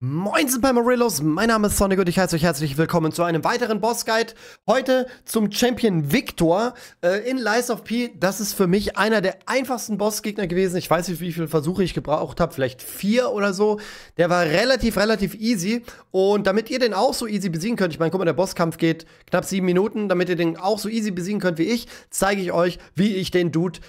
Moin bei Morillos, mein Name ist Sonic und ich heiße euch herzlich willkommen zu einem weiteren Boss-Guide. Heute zum Champion Victor äh, in Lies of P. Das ist für mich einer der einfachsten Bossgegner gewesen. Ich weiß nicht, wie viele Versuche ich gebraucht habe, vielleicht vier oder so. Der war relativ, relativ easy. Und damit ihr den auch so easy besiegen könnt, ich meine, guck mal, der Bosskampf geht knapp sieben Minuten. Damit ihr den auch so easy besiegen könnt wie ich, zeige ich euch, wie ich den Dude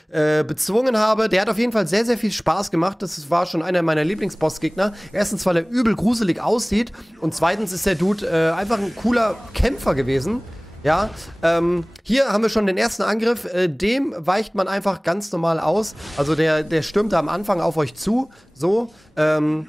äh, bezwungen habe. Der hat auf jeden Fall sehr, sehr viel Spaß gemacht. Das war schon einer meiner Lieblingsbossgegner. Erstens, weil er übel gruselig aussieht. Und zweitens ist der Dude äh, einfach ein cooler Kämpfer gewesen. Ja, ähm, hier haben wir schon den ersten Angriff. Äh, dem weicht man einfach ganz normal aus. Also der, der stürmt da am Anfang auf euch zu. So. Ähm,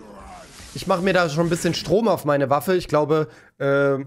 ich mache mir da schon ein bisschen Strom auf meine Waffe. Ich glaube, äh,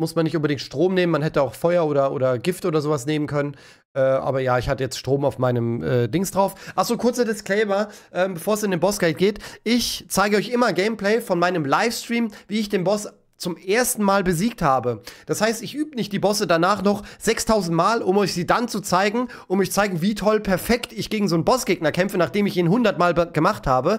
muss man nicht unbedingt Strom nehmen. Man hätte auch Feuer oder, oder Gift oder sowas nehmen können. Äh, aber ja, ich hatte jetzt Strom auf meinem äh, Dings drauf. Achso, kurzer Disclaimer, äh, bevor es in den Bossguide geht. Ich zeige euch immer Gameplay von meinem Livestream, wie ich den Boss zum ersten Mal besiegt habe. Das heißt, ich übe nicht die Bosse danach noch 6000 Mal, um euch sie dann zu zeigen, um euch zeigen, wie toll perfekt ich gegen so einen Bossgegner kämpfe, nachdem ich ihn 100 Mal gemacht habe.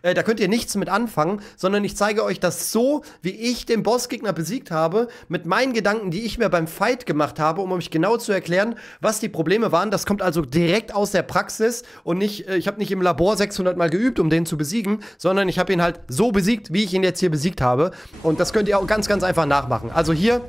Äh, da könnt ihr nichts mit anfangen, sondern ich zeige euch das so, wie ich den Bossgegner besiegt habe, mit meinen Gedanken, die ich mir beim Fight gemacht habe, um euch genau zu erklären, was die Probleme waren. Das kommt also direkt aus der Praxis und nicht, äh, ich habe nicht im Labor 600 Mal geübt, um den zu besiegen, sondern ich habe ihn halt so besiegt, wie ich ihn jetzt hier besiegt habe. Und das könnt ihr auch ganz ganz, ganz einfach nachmachen. Also hier,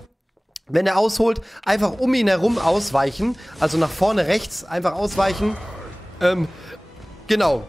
wenn er ausholt, einfach um ihn herum ausweichen. Also nach vorne rechts einfach ausweichen. Ähm, genau.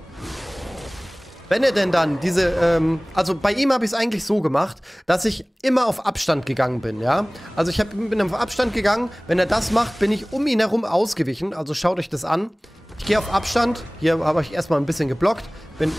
Wenn er denn dann diese, ähm, also bei ihm habe ich es eigentlich so gemacht, dass ich immer auf Abstand gegangen bin, ja. Also ich hab, bin auf Abstand gegangen, wenn er das macht, bin ich um ihn herum ausgewichen. Also schaut euch das an. Ich gehe auf Abstand, hier habe ich erstmal ein bisschen geblockt, bin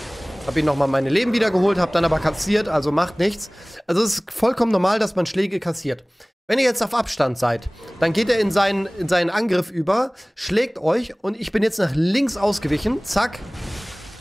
habe ihn nochmal meine Leben wiedergeholt, habe dann aber kassiert, also macht nichts. Also es ist vollkommen normal, dass man Schläge kassiert. Wenn ihr jetzt auf Abstand seid, dann geht er in seinen, in seinen Angriff über, schlägt euch und ich bin jetzt nach links ausgewichen, zack.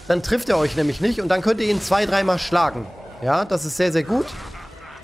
Dann trifft er euch nämlich nicht und dann könnt ihr ihn zwei, dreimal schlagen. Ja, das ist sehr, sehr gut.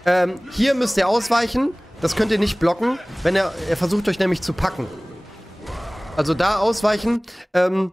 Ähm, hier müsst ihr ausweichen. Das könnt ihr nicht blocken, wenn er, er versucht euch nämlich zu packen. Also da ausweichen. Ähm,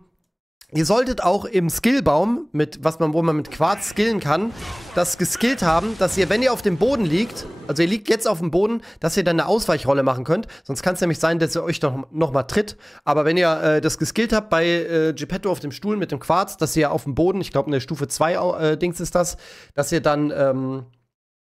Ihr solltet auch im Skillbaum, mit, was man, wo man mit Quarz skillen kann, das geskillt haben, dass ihr, wenn ihr auf dem Boden liegt, also ihr liegt jetzt auf dem Boden, dass ihr dann eine Ausweichrolle machen könnt. Sonst kann es nämlich sein, dass ihr euch noch mal tritt. Aber wenn ihr äh, das geskillt habt bei äh, Geppetto auf dem Stuhl mit dem Quarz, dass ihr auf dem Boden, ich glaube in der Stufe 2 äh, Dings ist das, dass ihr dann ähm,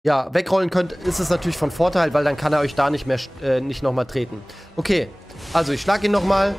ja, wegrollen könnt, ist es natürlich von Vorteil, weil dann kann er euch da nicht mehr äh, nicht noch treten. Okay, also ich schlage ihn noch mal.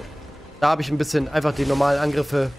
Da habe ich ein bisschen einfach die normalen Angriffe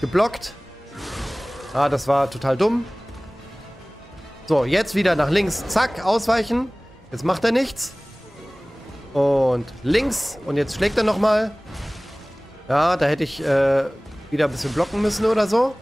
geblockt. Ah, das war total dumm. So, jetzt wieder nach links. Zack, ausweichen. Jetzt macht er nichts. Und links. Und jetzt schlägt er nochmal. Ja, da hätte ich äh, wieder ein bisschen blocken müssen oder so.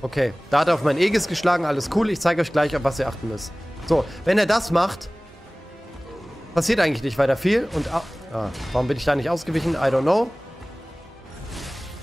Okay, da hat er auf mein Aegis geschlagen. Alles cool. Ich zeige euch gleich, auf was ihr achten müsst. So, wenn er das macht, passiert eigentlich nicht weiter viel. Und Ah, warum bin ich da nicht ausgewichen? I don't know.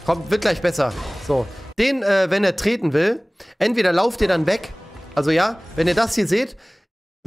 Kommt, wird gleich besser. So. Den, äh, wenn er treten will, entweder lauft ihr dann weg. Also ja, wenn ihr das hier seht,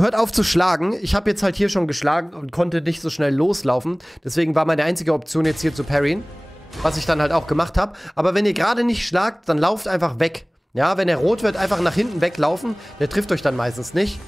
hört auf zu schlagen. Ich habe jetzt halt hier schon geschlagen und konnte nicht so schnell loslaufen. Deswegen war meine einzige Option jetzt hier zu parryen. Was ich dann halt auch gemacht habe. Aber wenn ihr gerade nicht schlagt, dann lauft einfach weg. Ja, wenn er rot wird, einfach nach hinten weglaufen. Der trifft euch dann meistens nicht.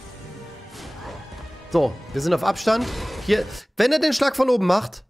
So, wir sind auf Abstand. Hier, wenn er den Schlag von oben macht,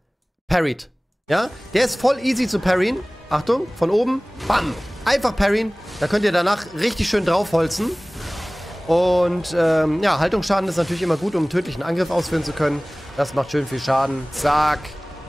parried. Ja, der ist voll easy zu parryen. Achtung, von oben, bam, einfach parryen. Da könnt ihr danach richtig schön draufholzen. Und ähm, ja, Haltungsschaden ist natürlich immer gut, um einen tödlichen Angriff ausführen zu können. Das macht schön viel Schaden. Zack.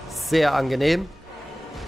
Sehr angenehm.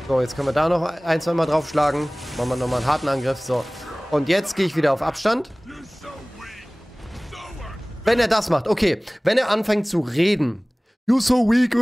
So, jetzt können wir da noch ein, zwei Mal draufschlagen. Machen wir nochmal einen harten Angriff. So. Und jetzt gehe ich wieder auf Abstand. Wenn er das macht, okay. Wenn er anfängt zu reden, you so weak,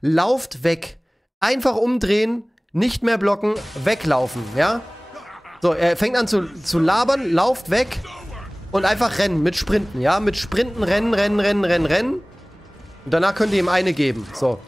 lauft weg. Einfach umdrehen, nicht mehr blocken, weglaufen, ja? So, er fängt an zu, zu labern, lauft weg und einfach rennen mit Sprinten, ja? Mit Sprinten, rennen, rennen, rennen, rennen, rennen. Und danach könnt ihr ihm eine geben. So.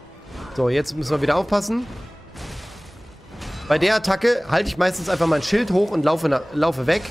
So, jetzt müssen wir wieder aufpassen. Bei der Attacke halte ich meistens einfach mein Schild hoch und laufe, laufe weg.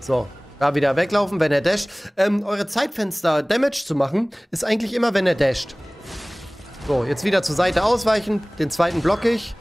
So. Da wieder weglaufen, wenn er dasht. Ähm, eure Zeitfenster Damage zu machen, ist eigentlich immer, wenn er dasht. So, jetzt wieder zur Seite ausweichen. Den zweiten blocke ich.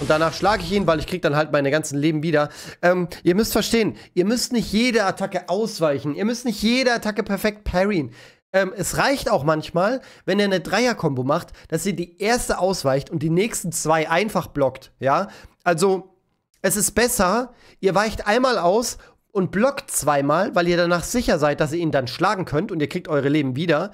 Und danach schlage ich ihn, weil ich kriege dann halt meine ganzen Leben wieder. Ähm, ihr müsst verstehen, ihr müsst nicht jede Attacke ausweichen. Ihr müsst nicht jede Attacke perfekt parryen. Ähm, es reicht auch manchmal, wenn er eine Dreier-Kombo macht, dass ihr die erste ausweicht und die nächsten zwei einfach blockt. Ja, also es ist besser, ihr weicht einmal aus und blockt zweimal, weil ihr danach sicher seid, dass ihr ihn dann schlagen könnt und ihr kriegt eure Leben wieder,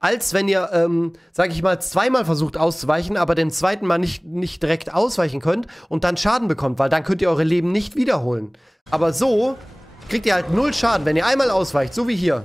als wenn ihr, ähm, sag ich mal, zweimal versucht auszuweichen, aber dem zweiten Mal nicht, nicht direkt ausweichen könnt und dann Schaden bekommt, weil dann könnt ihr eure Leben nicht wiederholen. Aber so kriegt ihr halt null Schaden, wenn ihr einmal ausweicht, so wie hier.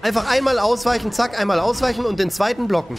Einfach einmal ausweichen, zack, einmal ausweichen und den zweiten blocken.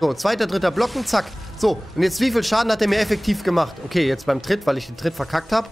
So, zweiter, dritter blocken, zack. So, und jetzt wie viel Schaden hat er mir effektiv gemacht? Okay, jetzt beim Tritt, weil ich den Tritt verkackt habe.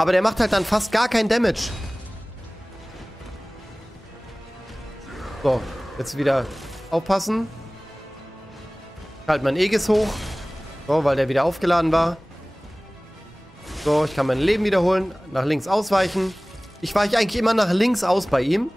Aber der macht halt dann fast gar keinen Damage. So, jetzt wieder aufpassen. Halt mein Aegis hoch. So, weil der wieder aufgeladen war. So, ich kann mein Leben wiederholen. Nach links ausweichen. Ich weiche eigentlich immer nach links aus bei ihm.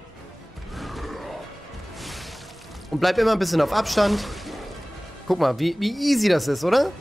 Und bleib immer ein bisschen auf Abstand. Guck mal, wie, wie easy das ist, oder?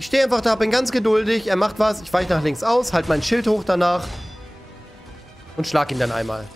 Ich stehe einfach da, bin ganz geduldig. Er macht was. Ich weiche nach links aus, halt mein Schild hoch danach. Und schlag ihn dann einmal.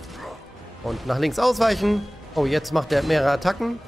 Und nach links ausweichen. Oh, jetzt macht er mehrere Attacken.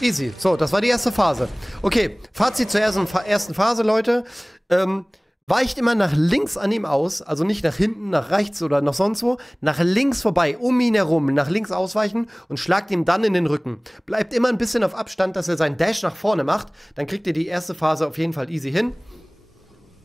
Easy. So, das war die erste Phase. Okay, Fazit zur ersten, Phase, Leute. Ähm, weicht immer nach links an ihm aus, also nicht nach hinten, nach rechts oder noch sonst wo, nach links vorbei, um ihn herum, nach links ausweichen und schlagt ihm dann in den Rücken. Bleibt immer ein bisschen auf Abstand, dass er seinen Dash nach vorne macht, dann kriegt ihr die erste Phase auf jeden Fall easy hin.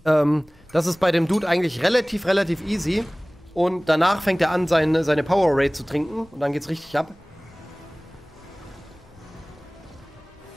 Ähm, das ist bei dem Dude eigentlich relativ, relativ easy. Und danach fängt er an, seine, seine Power Rate zu trinken und dann geht's richtig ab.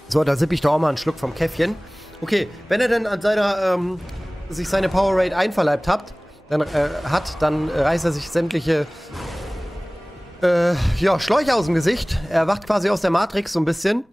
So, da sippe ich doch auch mal einen Schluck vom Käffchen. Okay, wenn er dann an seiner ähm, sich seine Power Rate einverleibt hat, dann, äh, hat, dann reißt er sich sämtliche äh, ja, Schläuche aus dem Gesicht. Er wacht quasi aus der Matrix so ein bisschen.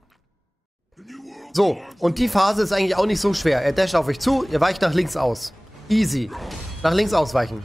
So, und die Phase ist eigentlich auch nicht so schwer. Er dasht auf euch zu, ihr weicht nach links aus. Easy. Nach links ausweichen.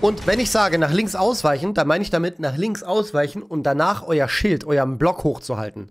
Und wenn ich sage nach links ausweichen, dann meine ich damit nach links ausweichen und danach euer Schild, euren Block hochzuhalten.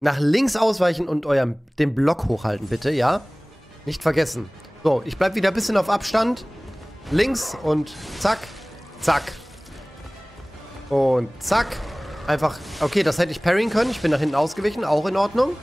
Nach links ausweichen und euren, den Block hochhalten, bitte, ja? Nicht vergessen. So, ich bleib wieder ein bisschen auf Abstand. Links und zack, zack. Und zack. Einfach, okay, das hätte ich parryen können. Ich bin nach hinten ausgewichen, auch in Ordnung.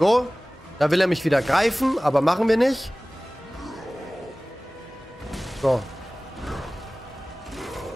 So, da will er mich wieder greifen, aber machen wir nicht. So.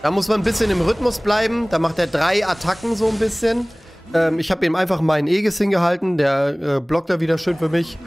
Da muss man ein bisschen im Rhythmus bleiben. Da macht er drei Attacken so ein bisschen. Ähm, ich habe ihm einfach meinen Aegis hingehalten. Der äh, blockt da wieder schön für mich.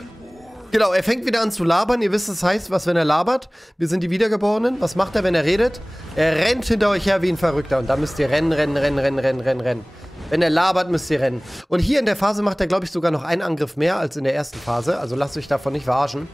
Genau, er fängt wieder an zu labern. Ihr wisst, das heißt, was, wenn er labert? Wir sind die Wiedergeborenen. Was macht er, wenn er redet? Er rennt hinter euch her wie ein Verrückter. Und da müsst ihr rennen, rennen, rennen, rennen, rennen, rennen, rennen. Wenn er labert, müsst ihr rennen. Und hier in der Phase macht er, glaube ich, sogar noch einen Angriff mehr als in der ersten Phase. Also lasst euch davon nicht verarschen.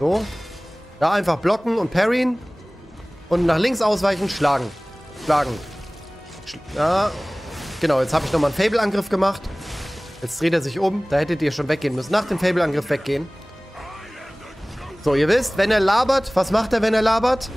So. Da einfach blocken und parryen. Und nach links ausweichen, schlagen. Schlagen. Sch ja. Genau, jetzt habe ich nochmal einen Fable-Angriff gemacht. Jetzt dreht er sich um. Da hättet ihr schon weggehen müssen. Nach dem Fable-Angriff weggehen. So, ihr wisst, wenn er labert, was macht er, wenn er labert?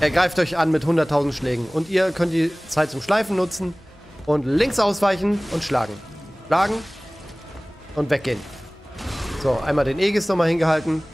Er greift euch an mit 100.000 Schlägen. Und ihr könnt die Zeit zum Schleifen nutzen und links ausweichen und schlagen. Schlagen und weggehen. So, einmal den Aegis nochmal hingehalten.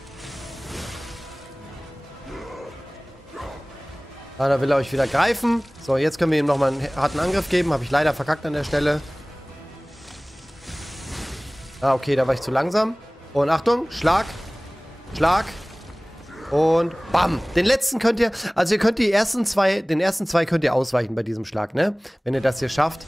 Ah, da will er euch wieder greifen. So, jetzt können wir ihm nochmal einen harten Angriff geben. Habe ich leider verkackt an der Stelle. Ah, okay, da war ich zu langsam. Und Achtung, Schlag. Schlag. Und bam. Den letzten könnt ihr, also ihr könnt die ersten zwei, den ersten zwei könnt ihr ausweichen bei diesem Schlag, ne? Wenn ihr das hier schafft.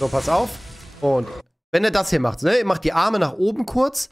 So, pass auf. Und wenn ihr das hier macht, ne? Ihr macht die Arme nach oben kurz.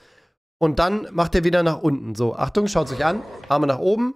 Und dann macht ihr wieder nach unten. So, Achtung, schaut euch an. Arme nach oben.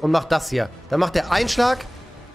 Und macht das hier. Dann macht ihr einen Schlag,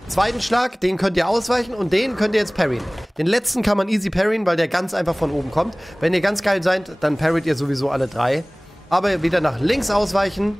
zweiten Schlag, den könnt ihr ausweichen und den könnt ihr jetzt parryen. Den letzten kann man easy parryen, weil der ganz einfach von oben kommt. Wenn ihr ganz geil seid, dann parryt ihr sowieso alle drei. Aber wieder nach links ausweichen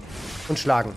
und schlagen.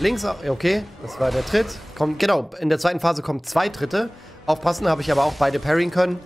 Links, okay, das war der Tritt. Kommt, genau, in der zweiten Phase kommen zwei Tritte. Aufpassen, habe ich aber auch beide parryen können.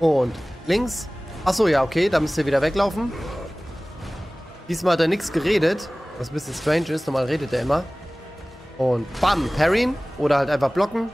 Und links. Achso, ja, okay, da müsst ihr wieder weglaufen. Diesmal hat er nichts geredet, was ein bisschen strange ist. Normal redet er immer. Und bam, parryen oder halt einfach blocken.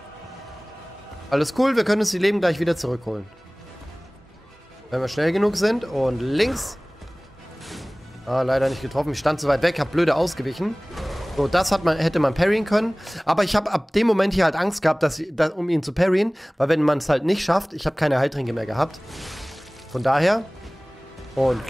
Alles cool, wir können uns die Leben gleich wieder zurückholen. Wenn wir schnell genug sind. Und links. Ah, leider nicht getroffen. Ich stand zu weit weg, hab blöde ausgewichen. So, das hat man, hätte man parryen können. Aber ich habe ab dem Moment hier halt Angst gehabt, dass, dass, um ihn zu parryen. Weil wenn man es halt nicht schafft, ich habe keine Heiltränke mehr gehabt. Von daher. Und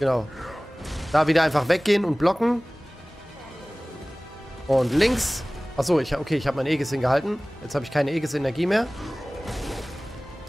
genau. Da wieder einfach weggehen und blocken. Und links. Achso, ich, okay, ich habe mein Aegis hingehalten. Jetzt habe ich keine Aegis-Energie mehr.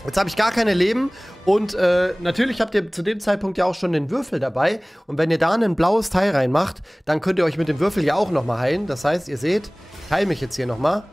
Jetzt habe ich gar keine Leben und äh, natürlich habt ihr zu dem Zeitpunkt ja auch schon den Würfel dabei und wenn ihr da ein blaues Teil reinmacht, dann könnt ihr euch mit dem Würfel ja auch nochmal heilen. Das heißt, ihr seht, ich heile mich jetzt hier nochmal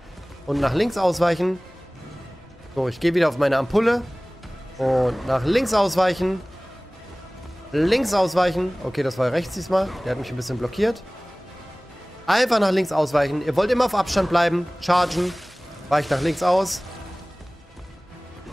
und nach links ausweichen. So, ich gehe wieder auf meine Ampulle und nach links ausweichen. Links ausweichen. Okay, das war rechts diesmal. Der hat mich ein bisschen blockiert. Einfach nach links ausweichen. Ihr wollt immer auf Abstand bleiben. Chargen. Weicht nach links aus.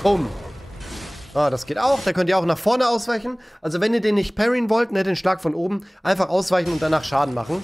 Bumm. Ah, das geht auch. Da könnt ihr auch nach vorne ausweichen. Also wenn ihr den nicht parryen wollt, ne, den Schlag von oben, einfach ausweichen und danach Schaden machen.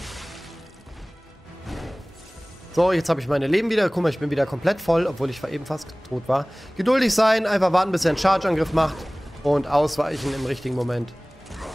So, jetzt habe ich meine Leben wieder. Guck mal, ich bin wieder komplett voll, obwohl ich eben fast tot war. Geduldig sein, einfach warten, bis er einen Charge-Angriff macht. Und ausweichen im richtigen Moment.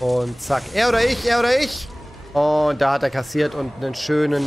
Und zack. Er oder ich, er oder ich. Und da hat er kassiert und einen schönen...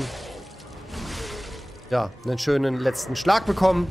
Ja, einen schönen letzten Schlag bekommen.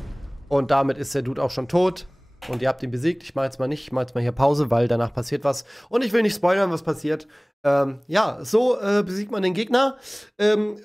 Und damit ist der Dude auch schon tot. Und ihr habt ihn besiegt. Ich mache jetzt mal nicht, ich mache jetzt mal hier Pause, weil danach passiert was. Und ich will nicht spoilern, was passiert. Ähm, ja, so äh, besiegt man den Gegner. Ähm,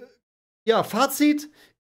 ja, Fazit.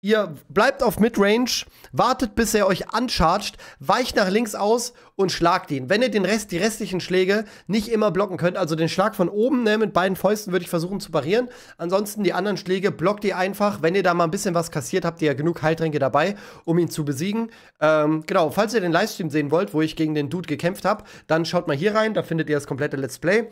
Ihr bleibt auf Midrange, wartet, bis er euch unchargt, weicht nach links aus und schlagt ihn. Wenn ihr den Rest, die restlichen Schläge nicht immer blocken könnt, also den Schlag von oben ne, mit beiden Fäusten würde ich versuchen zu parieren. Ansonsten die anderen Schläge blockt ihr einfach. Wenn ihr da mal ein bisschen was kassiert, habt ihr ja genug Heiltränke dabei, um ihn zu besiegen. Ähm, genau, falls ihr den Livestream sehen wollt, wo ich gegen den Dude gekämpft habe, dann schaut mal hier rein, da findet ihr das komplette Let's Play,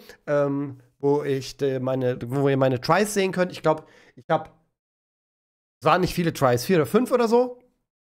ähm, wo, ich de, meine, wo ihr meine Tries sehen könnt. Ich glaube, ich habe es waren nicht viele Tries, vier oder fünf oder so.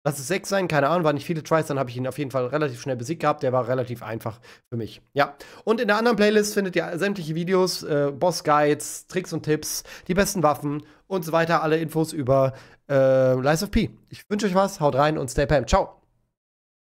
Lass es sechs sein, keine Ahnung, waren nicht viele Tries, dann habe ich ihn auf jeden Fall relativ schnell besiegt gehabt. Der war relativ einfach für mich. Ja. Und in der anderen Playlist findet ihr sämtliche Videos, äh, Boss-Guides, Tricks und Tipps, die besten Waffen und so weiter. Alle Infos über äh, Lies of P. Ich wünsche euch was, haut rein und stay Pam. Ciao.